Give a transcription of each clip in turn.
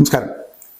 നമസ്കാരം.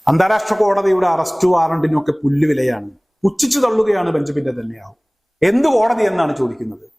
അന്താരാഷ്ട്ര കോടതിയുടെ അറസ്റ്റ് വാറന്റിനൊക്കെ പുല്ല് പുല്ലുവിലയാണ്. പുച്ഛിച്ചു തള്ളുകയാണ് ബെഞ്ചമിന്റെ തന്നെയാവും എന്ത് കോടതി എന്നാണ് ചോദിക്കുന്നത്?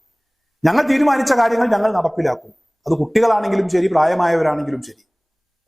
ഞങ്ങൾ തീരുമാനിച്ച കാര്യങ്ങൾ ഞങ്ങൾ നടപ്പിലാക്കും. അത് കുട്ടികളാണെങ്കിലും ശരി പ്രായമായവരാണെങ്കിലും ശരി.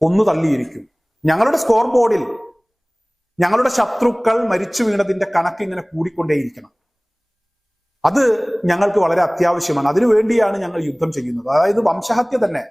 കൊന്നു തള്ളിയിരിക്കും. ഞങ്ങളുടെ സ്കോർ ബോർഡിൽ ഞങ്ങളുടെ ശത്രുക്കൾ മരിച്ചു വീണതിന്റെ കണക്ക് ഇങ്ങനെ കൂടിക്കൊണ്ടേയിരിക്കണം. അത് ഞങ്ങൾക്ക് വളരെ അത്യാവശ്യമാണ്. അതിനുവേണ്ടിയാണ് ഞങ്ങൾ യുദ്ധം ചെയ്യുന്നത്. അതായത് വംശഹത്യ തന്നെ.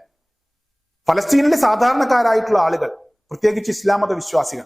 ഫലസ്തീനിലെ സാധാരണക്കാരായിട്ടുള്ള ആളുകൾ പ്രത്യേകിച്ച് ഇസ്ലാം മത വിശ്വാസികൾ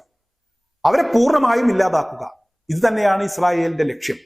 അവരെ പൂർണമായും ഇല്ലാതാക്കുക. ഇത് തന്നെയാണ് ഇസ്രായേലിന്റെ ലക്ഷ്യം.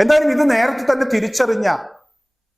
എന്തായാലും ഇത് നേരത്തെ തന്നെ തിരിച്ചറിഞ്ഞ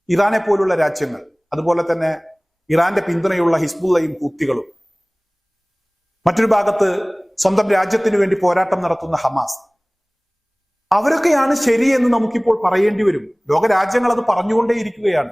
ഇറാനെ പോലുള്ള രാജ്യങ്ങൾ അതുപോലെ തന്നെ ഇറാന്റെ പിന്തുണയുള്ള ഹിസ്ബുള്ളയും കൂത്തികളും മറ്റൊരു ഭാഗത്ത് സ്വന്തം രാജ്യത്തിന് വേണ്ടി പോരാട്ടം നടത്തുന്ന ഹമാസ്. അവരൊക്കെയാണ് ശരി എന്ന് നമുക്കിപ്പോൾ പറയേണ്ടി വരും. ലോകരാജ്യങ്ങൾ അത് പറഞ്ഞുകൊണ്ടേയിരിക്കുകയാണ്.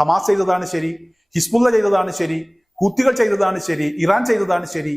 ഹമാസ് ചെയ്തതാണ് ശരി ഹിസ്ബുള്ള ചെയ്തതാണ് ശരി ഹൂത്തികൾ ചെയ്തതാണ് ശരി ഇറാൻ ചെയ്തതാണ് ശരി.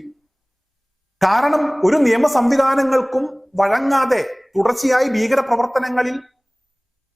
കാരണം ഒരു നിയമ സംവിധാനങ്ങൾക്കും വഴങ്ങാതെ തുടർച്ചയായി ഭീകര പ്രവർത്തനങ്ങളിൽ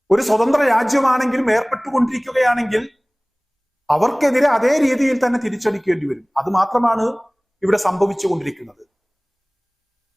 ഒരു സ്വതന്ത്ര രാജ്യമാണെങ്കിലും ഏർപ്പെട്ടുകൊണ്ടിരിക്കുകയാണെങ്കിൽ അവർക്കെതിരെ അതേ രീതിയിൽ തന്നെ തിരിച്ചടിക്കേണ്ടി വരും. അത് മാത്രമാണ് ഇവിടെ സംഭവിച്ചുകൊണ്ടിരിക്കുന്നത്.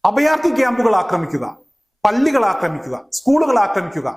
അഭയാർത്ഥി ക്യാമ്പുകൾ ആക്രമിക്കുക പള്ളികൾ ആക്രമിക്കുക സ്കൂളുകൾ ആക്രമിക്കുക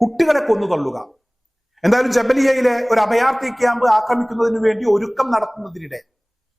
കുട്ടികളെ കൊന്നു തള്ളുക എന്തായാലും ജബലിയയിലെ ഒരു അഭയാർത്ഥി ക്യാമ്പ് ആക്രമിക്കുന്നതിന് വേണ്ടി ഒരുക്കം നടത്തുന്നതിനിടെ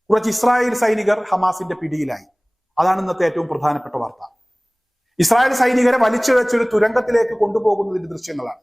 കുറച്ച് ഇസ്രായേൽ സൈനികർ ഹമാസിന്റെ പിടിയിലായി. അതാണ് ഇന്നത്തെ ഏറ്റവും പ്രധാനപ്പെട്ട വാർത്ത. ഇസ്രായേൽ സൈനികരെ വലിച്ചിഴച്ചൊരു തുരങ്കത്തിലേക്ക് കൊണ്ടുപോകുന്നതിന്റെ ദൃശ്യങ്ങളാണ്.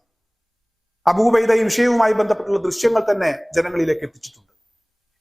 അബൂബൈദ ഈ വിഷയവുമായി ബന്ധപ്പെട്ടുള്ള ദൃശ്യങ്ങൾ തന്നെ ജനങ്ങളിലേക്ക് എത്തിച്ചിട്ടുണ്ട്.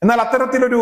എന്നാൽ അത്തരത്തിലൊരു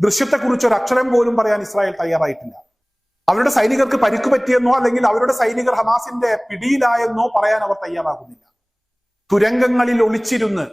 ദൃശ്യത്തെക്കുറിച്ച് ഒരു അക്ഷരം പോലും പറയാൻ ഇസ്രായേൽ തയ്യാറായിട്ടില്ല. അവരുടെ സൈനികർക്ക് പരിക്കു പറ്റിയെന്നോ അല്ലെങ്കിൽ അവരുടെ സൈനികർ ഹമാസിന്റെ പിടിയിലായെന്നോ പറയാൻ അവർ തയ്യാറാകുന്നില്ല. തുരങ്കങ്ങളിൽ ഒളിച്ചിരുന്ന്.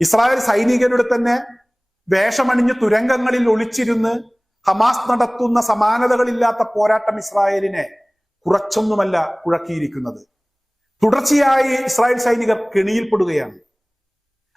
ഇസ്രായേൽ സൈനികരുടെ തന്നെ വേഷമണിഞ്ഞ് തുരങ്കങ്ങളിൽ ഒളിച്ചിരുന്ന് ഹമാസ് നടത്തുന്ന സമാനതകളില്ലാത്ത പോരാട്ടം ഇസ്രായേലിനെ കുറച്ചൊന്നുമല്ല കുഴക്കിയിരിക്കുന്നത്. തുടർച്ചയായി ഇസ്രായേൽ സൈനികർ കെണിയിൽപ്പെടുകയാണ്.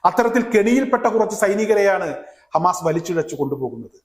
അത്തരത്തിൽ കെണിയിൽപ്പെട്ട കുറച്ച് സൈനികരെയാണ് ഹമാസ് വലിച്ചിഴച്ചു കൊണ്ടുപോകുന്നത്.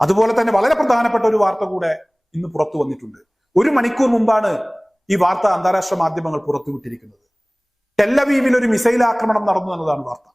അതുപോലെ തന്നെ വളരെ പ്രധാനപ്പെട്ട ഒരു വാർത്ത കൂടെ ഇന്ന് പുറത്തു വന്നിട്ടുണ്ട്. ഒരു മണിക്കൂർ മുമ്പാണ് ഈ വാർത്ത അന്താരാഷ്ട്ര മാധ്യമങ്ങൾ പുറത്തുവിട്ടിരിക്കുന്നത്. ടെല്ലവീവിൽ ഒരു മിസൈൽ ആക്രമണം നടന്നു എന്നതാണ് വാർത്ത.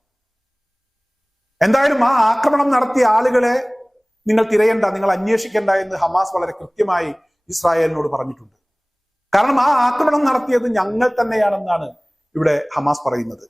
എന്തായാലും ആ ആക്രമണം നടത്തിയ ആളുകളെ നിങ്ങൾ തിരയണ്ട നിങ്ങൾ അന്വേഷിക്കേണ്ട എന്ന് ഹമാസ് വളരെ കൃത്യമായി ഇസ്രായേലിനോട് പറഞ്ഞിട്ടുണ്ട്. കാരണം ആ ആക്രമണം നടത്തിയത് ഞങ്ങൾ തന്നെയാണെന്നാണ് ഇവിടെ ഹമാസ് പറയുന്നത്.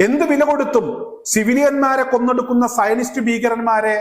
എന്ത് വില കൊടുത്തും സിവിലിയന്മാരെ കൊന്നെടുക്കുന്ന സയനിസ്റ്റ് ഭീകരന്മാരെ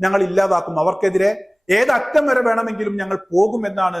ഞങ്ങൾ ഇല്ലാതാക്കും. അവർക്കെതിരെ ഏതറ്റം വരെ വേണമെങ്കിലും ഞങ്ങൾ പോകുമെന്നാണ്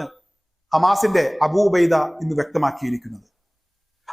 ഹമാസിന്റെ അബൂബൈദ ഇന്ന് വ്യക്തമാക്കിയിരിക്കുന്നത്.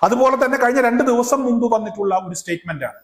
അതുപോലെ തന്നെ കഴിഞ്ഞ രണ്ട് ദിവസം മുമ്പ് വന്നിട്ടുള്ള ഒരു സ്റ്റേറ്റ്മെന്റ് ആണ്.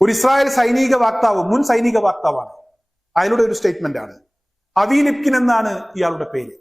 ഒരു ഇസ്രായേൽ സൈനിക വാക്താവ് മുൻ സൈനിക വാക്താവാണ്. അയാളുടെ ഒരു സ്റ്റേറ്റ്മെന്റ് ആണ്. അവി ലിപ്കിൻ എന്നാണ് ഇയാളുടെ പേര്.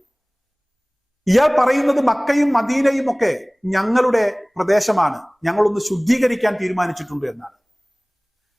ഇയാൾ പറയുന്നത് മക്കയും മദീനയും ഒക്കെ ഞങ്ങളുടെ പ്രദേശമാണ്. ഞങ്ങളൊന്ന് ശുദ്ധീകരിക്കാൻ തീരുമാനിച്ചിട്ടുണ്ട് എന്നാണ്.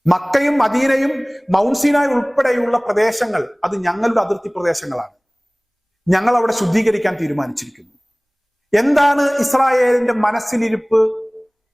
മക്കയും മദീനയും മൗൺസീനായി ഉൾപ്പെടെയുള്ള പ്രദേശങ്ങൾ അത് ഞങ്ങളുടെ അതിർത്തി പ്രദേശങ്ങളാണ്. ഞങ്ങൾ അവിടെ ശുദ്ധീകരിക്കാൻ തീരുമാനിച്ചിരിക്കുന്നു. എന്താണ് ഇസ്രായേലിന്റെ മനസ്സിലിരിപ്പ്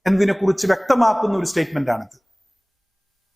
എന്നതിനെ കുറിച്ച് വ്യക്തമാക്കുന്ന ഒരു സ്റ്റേറ്റ്മെന്റ് ആണിത്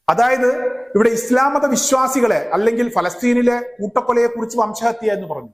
അതായത് ഇവിടെ ഇസ്ലാമത വിശ്വാസികളെ അല്ലെങ്കിൽ ഫലസ്തീനിലെ കൂട്ടക്കൊലയെ കുറിച്ച് വംശഹത്യ എന്ന് പറഞ്ഞു.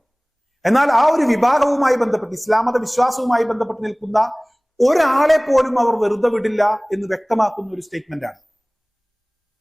എന്നാൽ ആ ഒരു വിഭാഗവുമായി ബന്ധപ്പെട്ട് ഇസ്ലാമത വിശ്വാസവുമായി ബന്ധപ്പെട്ട് നിൽക്കുന്ന ഒരാളെ പോലും അവർ വെറുതെ വിടില്ല എന്ന് വ്യക്തമാക്കുന്ന ഒരു സ്റ്റേറ്റ്മെന്റ് ആണ്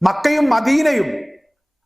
മക്കയും മദീനയും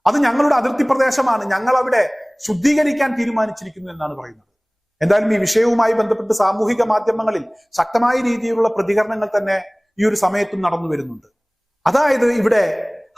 അത് ഞങ്ങളുടെ അതിർത്തി പ്രദേശമാണ്. ഞങ്ങൾ അവിടെ ശുദ്ധീകരിക്കാൻ തീരുമാനിച്ചിരിക്കുന്നു എന്നാണ് പറയുന്നത്. എന്തായാലും ഈ വിഷയവുമായി ബന്ധപ്പെട്ട് സാമൂഹിക മാധ്യമങ്ങളിൽ ശക്തമായ രീതിയിലുള്ള പ്രതികരണങ്ങൾ തന്നെ ഈ ഒരു സമയത്തും നടന്നു വരുന്നുണ്ട്. അതായത് ഇവിടെ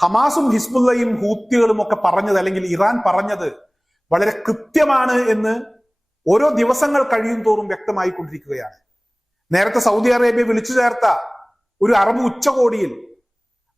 ഹമാസും ഹിസ്ബുല്ലയും ഹൂത്തികളും ഒക്കെ പറഞ്ഞത് അല്ലെങ്കിൽ ഇറാൻ പറഞ്ഞത് വളരെ കൃത്യമാണ് എന്ന് ഓരോ ദിവസങ്ങൾ കഴിയും തോറും വ്യക്തമായി കൊണ്ടിരിക്കുകയാണ് നേരത്തെ സൗദി അറേബ്യ വിളിച്ചു ചേർത്ത ഒരു അറബ് ഉച്ചകോടിയിൽ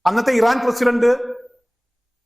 അന്നത്തെ ഇറാൻ പ്രസിഡന്റ്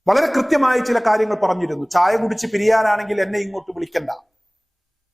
വളരെ കൃത്യമായി ചില കാര്യങ്ങൾ പറഞ്ഞിരുന്നു. ചായ കുടിച്ച് പിരിയാനാണെങ്കിൽ എന്നെ ഇങ്ങോട്ട് വിളിക്കണ്ട.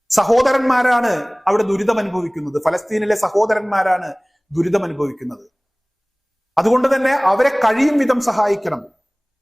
സഹോദരന്മാരാണ് അവിടെ ദുരിതം അനുഭവിക്കുന്നത്. ഫലസ്തീനിലെ സഹോദരന്മാരാണ് ദുരിതം അനുഭവിക്കുന്നത്. അതുകൊണ്ട് തന്നെ അവരെ കഴിയും വിധം സഹായിക്കണം.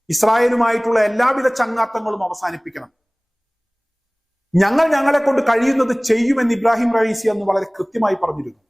ഇസ്രായേലുമായിട്ടുള്ള എല്ലാവിധ ചങ്ങാത്തങ്ങളും അവസാനിപ്പിക്കണം. ഞങ്ങൾ ഞങ്ങളെ കൊണ്ട് കഴിയുന്നത് ചെയ്യുമെന്ന് ഇബ്രാഹിം റയീസി എന്ന് വളരെ കൃത്യമായി പറഞ്ഞിരുന്നു.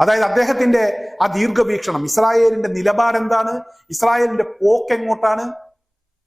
അതായത് അദ്ദേഹത്തിന്റെ ആ ദീർഘവീക്ഷണം ഇസ്രായേലിന്റെ നിലപാട് എന്താണ്? ഇസ്രായേലിന്റെ പോക്ക് എങ്ങോട്ടാണ്?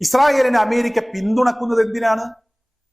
ഇസ്രായേലിനെ അമേരിക്ക പിന്തുണക്കുന്നത് എന്തിനാണ്?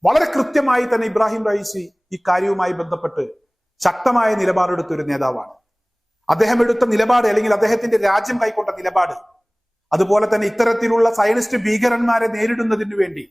വളരെ കൃത്യമായി തന്നെ ഇബ്രാഹിം റൈസി ഈ കാര്യവുമായി ബന്ധപ്പെട്ട് ശക്തമായ നിലപാടെടുത്ത ഒരു നേതാവാണ്. അദ്ദേഹം എടുത്ത നിലപാട് അല്ലെങ്കിൽ അദ്ദേഹത്തിന്റെ രാജ്യം കൈക്കൊണ്ട നിലപാട് അതുപോലെ തന്നെ ഇത്തരത്തിലുള്ള സയനിസ്റ്റ് ഭീകരന്മാരെ നേരിടുന്നതിന് വേണ്ടി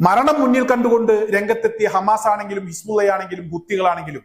മരണം മുന്നിൽ കണ്ടുകൊണ്ട് രംഗത്തെത്തിയ ഹമാസ് ആണെങ്കിലും ഹിസ്ബുള്ളയാണെങ്കിലും ഹുത്തികളാണെങ്കിലും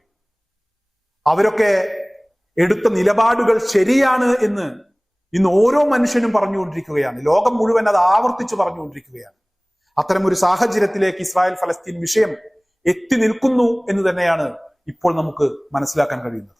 അവരൊക്കെ എടുത്ത നിലപാടുകൾ ശരിയാണ് എന്ന് ഇന്ന് ഓരോ മനുഷ്യനും പറഞ്ഞുകൊണ്ടിരിക്കുകയാണ്. ലോകം മുഴുവൻ അത് ആവർത്തിച്ചു പറഞ്ഞുകൊണ്ടിരിക്കുകയാണ്. അത്തരം ഒരു സാഹചര്യത്തിലേക്ക് ഇസ്രായേൽ ഫലസ്തീൻ വിഷയം എത്തി നിൽക്കുന്നു എന്ന് തന്നെയാണ് ഇപ്പോൾ നമുക്ക് മനസ്സിലാക്കാൻ കഴിയുന്നത്.